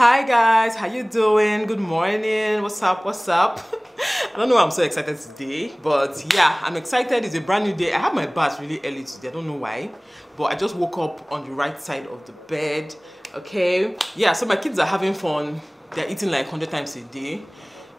Hi guys, how you doing? Good morning. What's up? What's up? I don't know why I'm so excited today, but yeah, I'm excited. It's a brand new day. I have my bath really early today. I don't know why, but I just woke up on the right side of the bed. Okay, yeah. So my kids are having fun. They're eating like 100 times a day.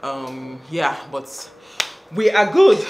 Um, yeah, but we are good.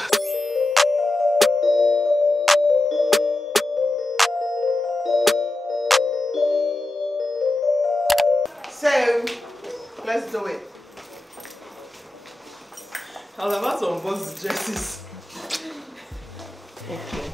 Do it. I was about to unbox the dresses. Okay.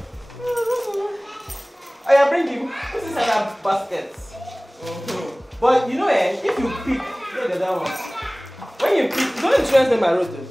Oh yeah, bring him. Put inside that basket. Mhm. But you know, eh, if you pick, look at that one. When you pick, don't influence them by road. though.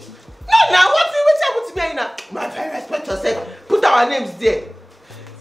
No, now what you wait happen to me now? My friend, respect yourself. Put our names there.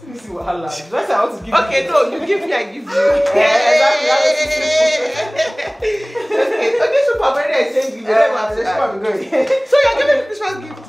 Let me see wahala. That's why I want to give Okay, you. no, you give me, I give you. okay, okay, super very I send you. Uh, that's where I'm going. So you're giving me Christmas gift.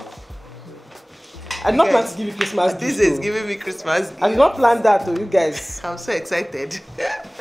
I did not Okay. plan to give you Christmas This gift, is oh. giving me Christmas gift. I did not plan that to you guys. I'm so excited.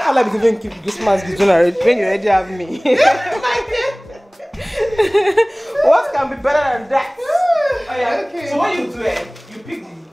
I like giving gift- Christmas gift when, I already, when you already have me. what can be better than that? Oh, yeah. Okay. So what you do, eh? You pick the name.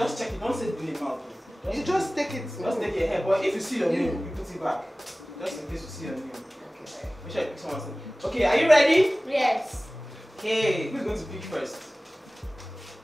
Just check it. Don't say name out. Just, You just take it. just take your hair. But if you see your You- name, you put it back. Just in case you see your name. Okay. Make sure you pick someone's name. Okay. Are you ready? Yes. Okay. Who's going to pick first?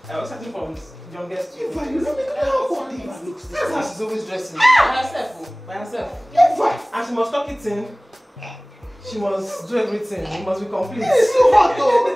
I was starting from youngest Eva, you don't make how old Eva looks. That's how she's always dressing. By herself. oh, By herself. Eva, And she must tuck it in. She must do everything. It must be complete. this is so hot though.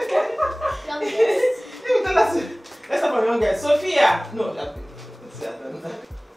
Youngest. You tell us. Let's start from youngest. Sophia. No, that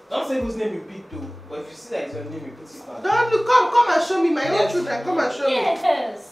Don't say whose name you picked though. But if you see that it's your name, you put it. Don't look, come, come and show me my own Yes. children. Come and show me. Yes.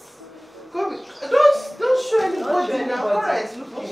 Come, don't, don't show anybody Don't show now. Alright, Don't look.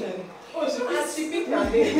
Oh, she picked, she picked her name.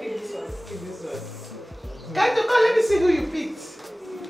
Pick this one. Pick this one. Can you come? Let me see who you picked.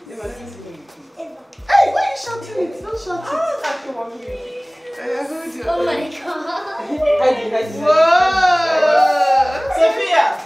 But let me see who you picked. Hey, why are you shouting it? Don't shout it. Ah, you picked. I hold you. Oh my god. Hide it. Whoa. Sophia.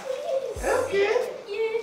Okay. Yes.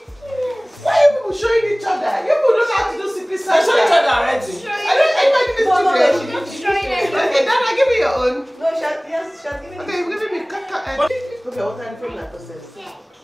Why are you people showing each other? You people don't know how to do secret I Santa. showed each other already. I don't. Anybody this No, no, no, she. Okay, Dana, give me your own. No, she has, yes, she has given Okay, you're giving me kaka and. Okay, what are you like process?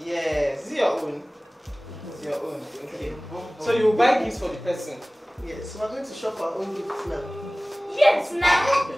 Yes, is it your own? It's your own. Okay. So you buy gifts for the person. Yes, we're going to shop our own gifts now. Yes, now.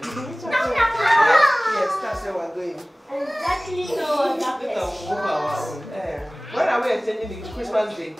Now, now, now. Yes, that's where we're going. Exactly know what happened. go for our own. Eh, when are we attending the Christmas Day?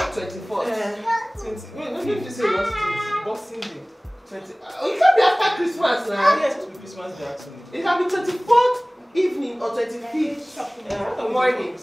On 24th. Eh, 20. Wait, did you say do it? Boxing Day. 20. Oh, it can be after Christmas now. yeah, it's supposed to be Christmas Day actually. It can be 24th evening or 25th. Morning.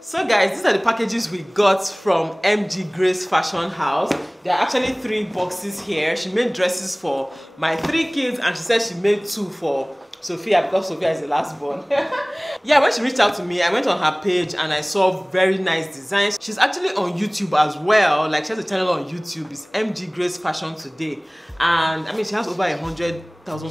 So guys, these are the packages we got from MG Grace Fashion House. There are actually three boxes here. She made dresses for my three kids and she said she made two for Sophia because Sophia is the last born. yeah, when she reached out to me, I went on her page and I saw very nice designs. She's actually on YouTube as well. Like she has a channel on YouTube. It's MG Grace Fashion Today. And I mean, she has over a hundred thousand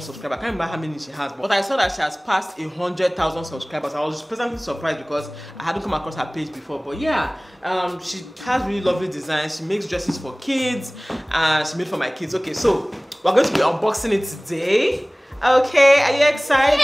subscribers. I can't remember how many she has, but I saw that she has passed a hundred thousand subscribers. I was pleasantly surprised because I hadn't come across her page before. But yeah, um, she has really lovely designs. She makes dresses for kids, and she made for my kids. Okay, so we're going to be unboxing it today. Okay, are you excited?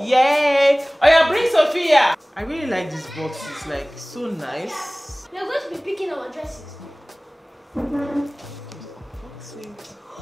Yay! Oh yeah, bring Sophia. I really like this box, it's Like so nice. We are going to be picking our dresses.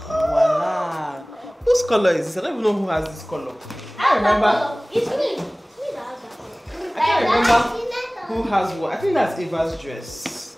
Voila. Whose color is this? I don't even know who has this color. I remember. It's me. It's me that has that. I can't remember who has what. I think that's Ava's dress.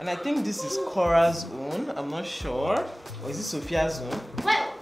And I think this is Kora's own. I'm not sure. Or is it Sophia's own? Well,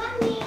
mommy,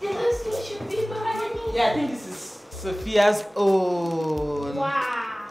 this one should be mine. Yeah, I think this is Sophia's own. Wow.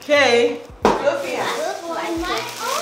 Okay. Sophia. Oh, I like. Oh.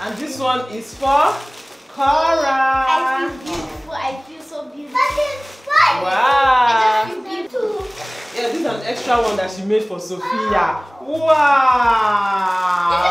And this one is for I feel beautiful. I feel so beautiful. Wow. I just feel beautiful. Yeah, this is an extra one that she made for Sophia. Wow.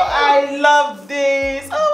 I love this. Oh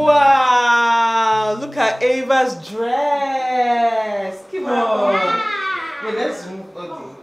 Wow! Look at Ava's dress. Come on. Wow. Wait, let's move. Okay.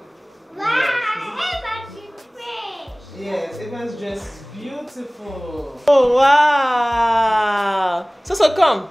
Wow, Ava's dress. Yes, Ava's dress is beautiful. Oh wow! So so come.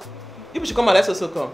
You should come out. Let's so so come.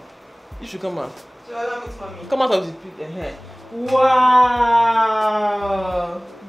You should come out. Should allow me for? Come out of the pit. Uh-huh. Wow!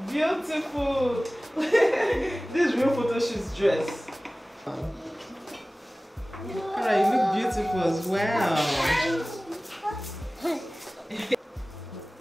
Beautiful. this is real photo shoot's dress. Alright, you look beautiful as well.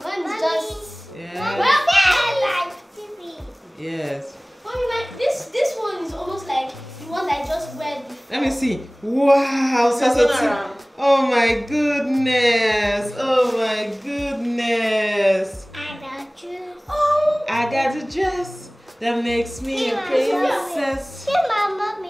Mine's just. Yeah. Well, I like TV. Yes. Mommy, my, this this one is almost like the one that I just wear. Let me see. Wow, so so Turn around. Oh my goodness. Oh my goodness. I got you. Oh, I got a dress that makes me a princess. See my mommy.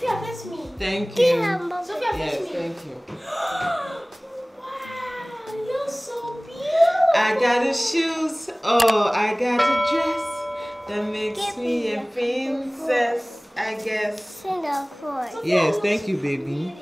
Sophia, face me. Thank you. my mommy. Sophia, Yes, face me. thank you. wow, you're so beautiful. I got a shoes. Oh, I got a dress that makes me a princess. I guess. Singapore. Yes, thank you, baby.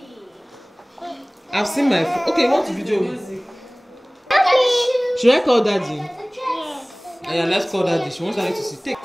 I've seen my. Pho- okay, what video? I got a. Should I call daddy? I got a dress. Oh, yeah, let's call daddy. She wants daddy to see. Take.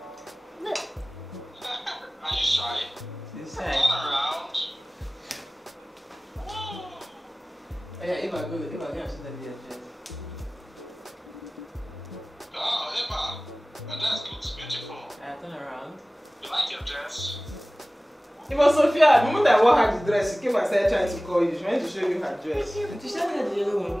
She came and started trying to call you. She wanted to show you her dress. And she showed me the yellow one.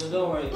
No, don't worry.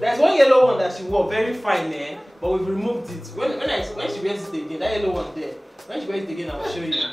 There's one yellow one that she wore, very fine, eh? But we've removed it. When when I when she wears it again, that yellow one there. When she wears it again, I'll show you.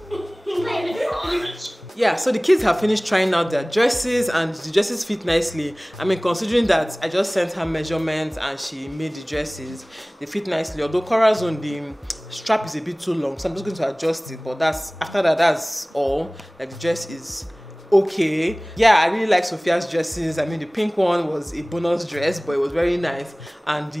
Yeah, so the kids have finished trying out their dresses and the dresses fit nicely. I mean, considering that I just sent her measurements and she made the dresses, they fit nicely. Although Cora's on the strap is a bit too long, so I'm just going to adjust it. But that's after that, that's all. Like the dress is okay. Yeah, I really like Sophia's dresses. I mean, the pink one was a bonus dress, but it was very nice. And the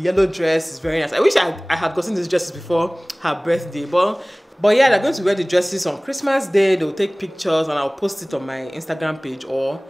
yellow dress is very nice. I wish I, I had gotten these dresses before her birthday, but but yeah, they're going to wear the dresses on Christmas Day. They'll take pictures and I'll post it on my Instagram page or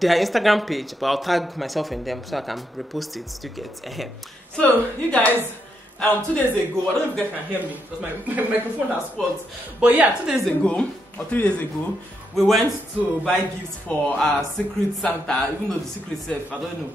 their Instagram page, but I'll tag myself in them so I can repost it to get ahead. So you guys, um, two days ago, I don't know if you guys can hear me because my, my microphone has spots. But yeah, two days ago or three days ago, we went to buy gifts for our secret Santa. Even though the secret self, I don't know.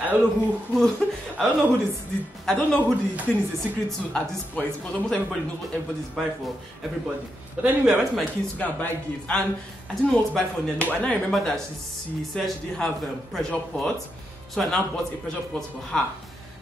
I don't know who, who I don't know who this the, I don't know who the thing is a secret to at this point because almost everybody knows what everybody is buying for everybody. But anyway, I went to my kids to go and buy gifts and I didn't know what to buy for Nello and I remember that she, she said she didn't have um, pressure pot so I now bought a pressure pot for her.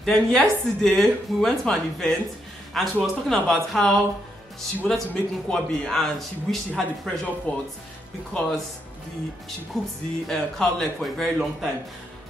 Then yesterday we went for an event and she was talking about how she wanted to make nkwabi and she wished she had the pressure pot because the she cooked the uh, cow leg for a very long time.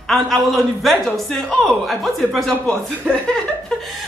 And I was on the verge of saying oh I bought you a pressure pot.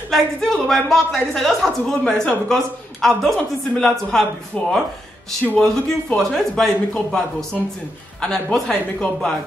Like the thing was on my mouth like this I just had to hold myself because I've done something similar to her before. She was looking for she wanted to buy a makeup bag or something and I bought her a makeup bag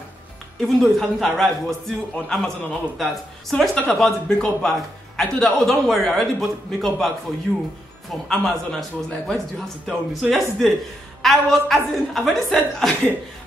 even though it hadn't arrived it was still on Amazon and all of that. So when she talked about the makeup bag. I told her oh don't worry I already bought a makeup bag for you from Amazon and she was like why did you have to tell me? So yesterday I was as in I've already said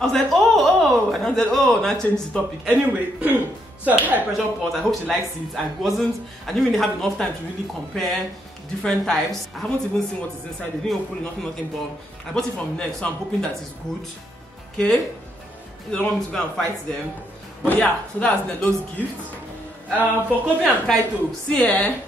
I was like oh oh and I said oh now change the topic. Anyway so I tried pressure pot I hope she likes it I wasn't I didn't really have enough time to really compare different types. I haven't even seen what is inside they didn't open it nothing nothing but I bought it from Next so I'm hoping that it's good okay they don't want me to go and fight them. But yeah so that's Nelo's gift um, for Kobe and Kaito see eh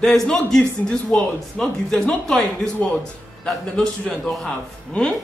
there is no gifts in this world. No gifts. There is no toy in this world that Nelo's children don't have. Hmm?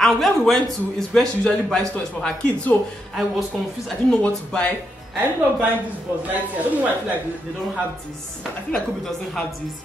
and where we went to is where she usually buys toys for her kids. So I was confused. I didn't know what to buy. I ended up buying this Buzz Lightyear. I don't know why I feel like they, they don't have this. I feel like Kobe doesn't have this.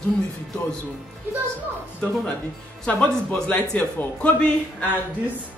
I don't know if it does though. He does not. it does not abi so I bought this Buzz Lightyear for Kobe and this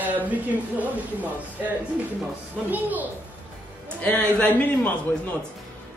uh, Mickey no not Mickey Mouse. Uh, is it Mickey Mouse? Not Mickey Mini. uh, it's like Minnie Mouse, but it's not.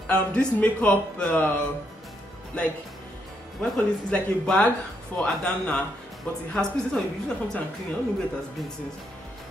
Um, this makeup, uh, like, what I call it? It's like a bag for Adana, but it has this one if you use something and clean i don't know where it has been since.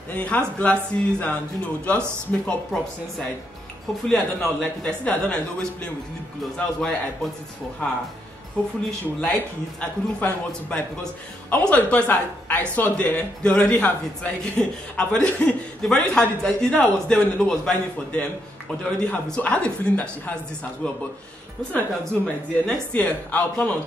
And it has glasses and you know just makeup props inside. Hopefully adana will like it. I see that adana is always playing with lip gloss. That was why i bought it for her hopefully she will like it. I couldn't find what to buy because almost all the toys i i saw there they already have it. Like i've already they've already had it. Either i was there when the was buying it for them or they already have it. So i have a feeling that she has this as well but nothing i can do my dear. Next year i'll plan on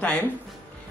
time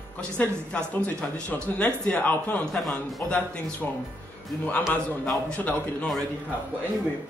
because she said it has turned to a tradition. So next year i'll plan on time and order things from you know amazon that i'll be sure that okay they don't already have. But anyway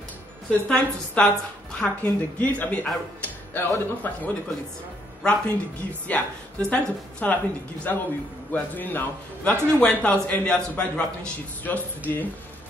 so it's time to start packing the gifts. I mean i uh, what they not packing what they call it wrapping the gifts yeah so it's time to start wrapping the gifts that's what we, we are doing now we actually went out earlier to buy the wrapping sheets just today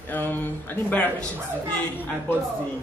um i didn't buy wrapping sheets today i bought the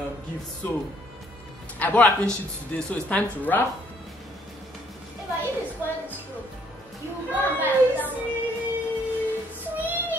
um, gifts so i bought wrapping sheets today so it's time to wrap If I eat this spoil this fruit, you will go and buy another one.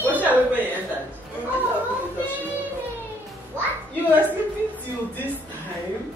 What shall we buy entered? Oh, baby. What? You were sleeping till this time?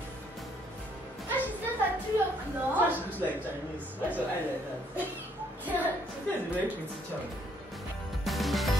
And she slept at 3 Why o'clock. she looks like Chinese? Why's your eye like that? She is a very pretty child.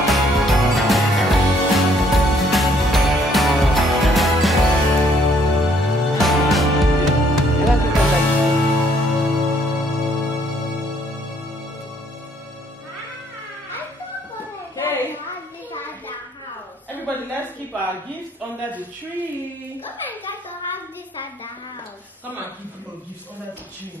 Under the tree. Come and get to have this at the house. Come and keep your gifts under the tree.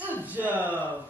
Good job.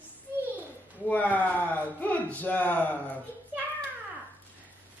See? Wow, good job. Good job.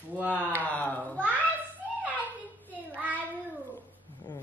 Wow. Why should I do Bayu?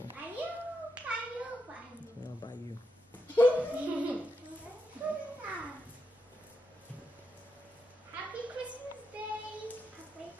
Bayu, Bayu, How about you?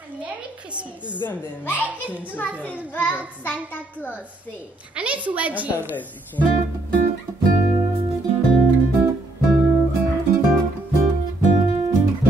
and Merry Christmas. This is them then. Merry Christmas is about Santa Claus to jeans. how it's eating.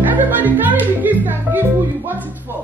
Everybody carry the gift and give who you bought it for.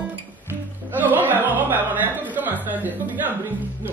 No, one by one, one by one. I Kobe, come and stand there. Kobe, go and bring. No.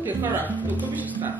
Okay, Cora. No, Kobe should start.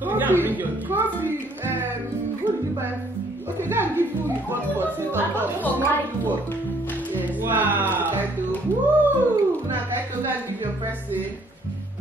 Kobe, go and bring your gift. Kobe, um, who did you buy? Okay, go and give who you bought for. Sit on top. work. Yes. Wow. Kaito. Woo! Now, Kaito, go and give your person.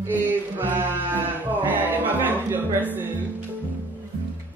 Eva. Oh. Eh, Eva, go and give your person.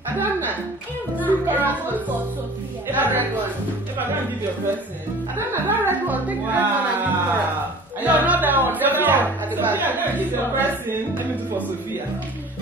Adana. That one for Sophia. That red one. Eva, go and give your person. Adana, that red one. Take the red one and give her. Wow. No, not that one. The other one at the Sophia, back. go and give your person. Let me do for Sophia.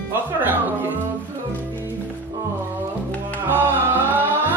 Oh, Kora, okay. Oh, Kobe. Oh. Wow.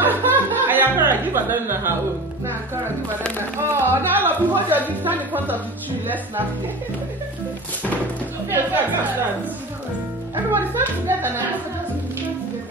Aya, Kora, give Adana her own. Nah, Kara, give Adana. Oh, now I'll be your gift stand in front of the tree. Let's snap it. Go and stand. Everybody stand together now. Stand together.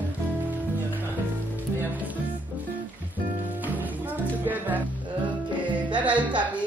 Yeah, stand. Stand together. Okay, Dada, look at me.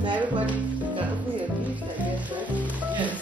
Now everybody can open your gift, I guess, right? Yes.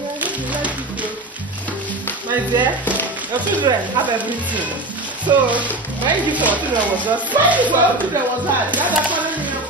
Yeah, this is like it, My dear, your children have everything. So when you thought that was us, when you thought that was us, that that's what you know.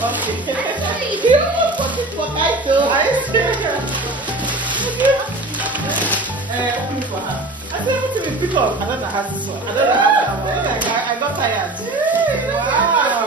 Okay. Actually, almost put it for I told. I said. Uh, for her. I said, what do we pick up? I don't know how to swap. I don't know how to swap. I got tired. Wow.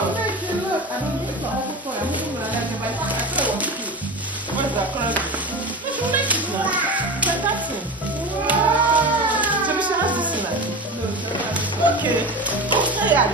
Okay. Yeah,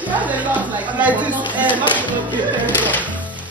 she has a lot like Like this. Uh, not okay. Thank you.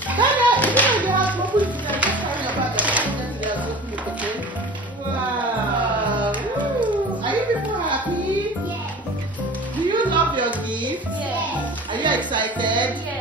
Dada, you they have trouble with that. Just carry about the president they are working with, okay? Wow. Woo. Are you people happy? Yes. Do you love your gift? Yes. Are you excited? Aww.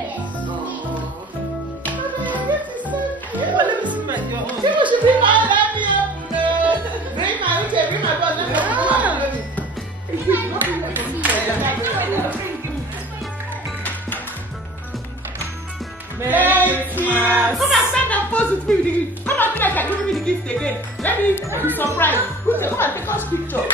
And pose with me with the gift. Come and be like I give me the gift again. Let me be surprised. Who's Come and take us picture.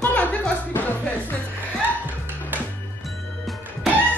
Come and take us picture first.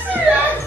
Serious?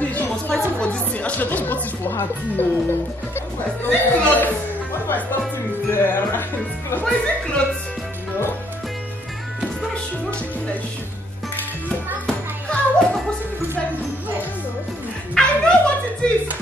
Hey, she was fighting for this thing. I should have just bought it for her too. Is it clothes? What if I stop is there? What is it clothes? No. It's not shoe, not shaking like shoe.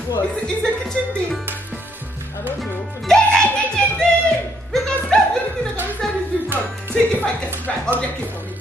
What? It's, a- it's a kitchen thing. I don't know. It's a kitchen thing! Because that's the only thing that can this big one. See, if I get it right, I'll get it for me.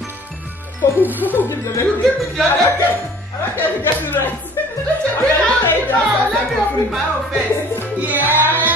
For who? Who? Give the You give me the other cake. I don't care if you get it right. Don't you Okay, I'll tell me that. Let me open my own first. Yeah.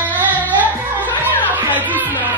Like this now.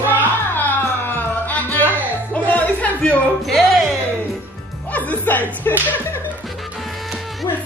Wow. Yes. Oh, no, it's heavy. oh. What's this side? Wait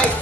it.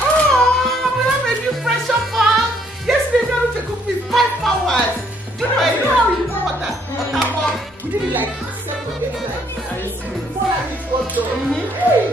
Oh, we have a new pressure pan. Yesterday, Gary to cook me five hours. Do you know, you know how we pour water? Water. We did it like seven or eight times. More than it was done. Hey.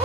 Oh.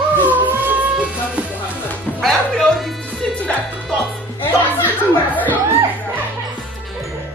I have the old gift to see to that thoughts. Thoughts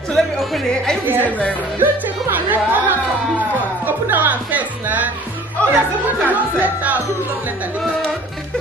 So let me open it. Are you busy Yeah. very much? Don't take come and read Wow. Open that one first, nah. Oh, a a book and at love letter. I'll give you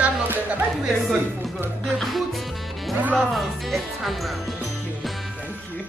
love letter later. That's a love letter. By the way, Thank God see, forgot. they put love is eternal. Okay, thank you.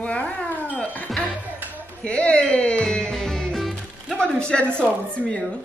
Wow. Hey. Nobody will share this one with me. Oh.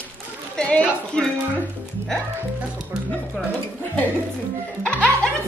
Thank you. Eh? That's for. Not for. Not for Corinne. Everything.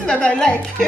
That I like.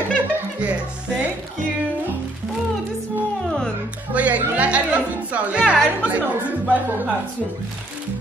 Yes. Thank you. Oh, this one. Oh yeah, you like I love it so. Yeah, I remember saying I was going to buy from her too.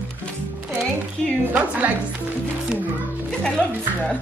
Thank you. Don't you like this? Yes, I love this now.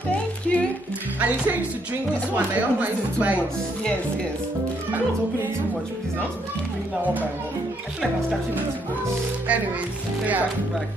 Thank you. And you say you used to drink this one. I don't want you to buy it. Yes, yes. I don't want to open it too much, please. I want to bring that one by one. I feel like I'm starting it too much. Anyways, Yeah. Back.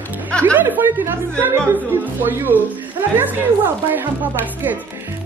You know the funny thing, I've been This is a planning this gift for you. And I've been asking you where I'll buy hamper basket.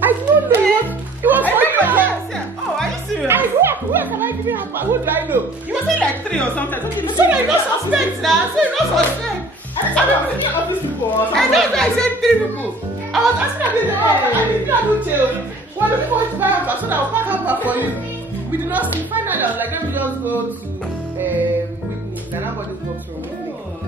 I don't know what. It was I think yeah. Oh, are you serious? I where, where can I give you hamper? Who do I know? You were saying like three or something. something So you don't suspect now. So you don't suspect. I was thinking of these people I know that I said three people. I was asking at the oh, I didn't know do jail. Well, looking for to buy hamper, so that I'll pack hamper for you. We did not we find out that I was like, let me just go to um Whitney. And nobody's works from Whitney. Oh,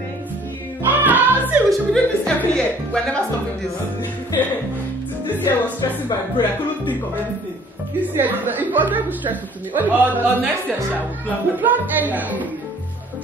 thank you. Ah, see, we should be doing this every year. We're never stopping this. this, this year was stressing my brain. I couldn't think of anything. This year, did not- it was very stressful to me. Only Or, because or next year, shall we plan? we plan early.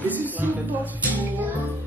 This is so thoughtful.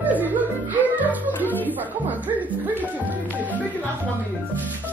Hey, you you just want to give her. Come on, bring it, bring it in, bring it in. Make it last one minute.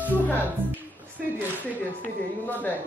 Two hands. Stay there, stay there, stay there. You know that.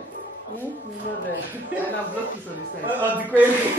Hmm? You know that. And I've blocked this on the side. On the crazy.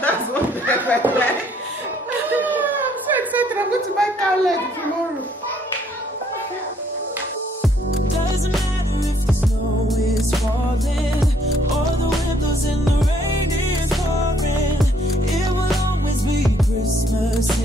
That's what the heck I like. I'm so excited. I'm going to buy car leg tomorrow.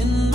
in